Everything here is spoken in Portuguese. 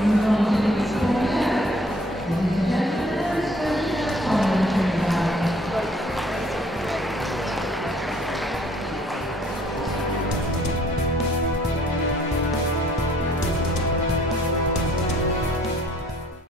Ladies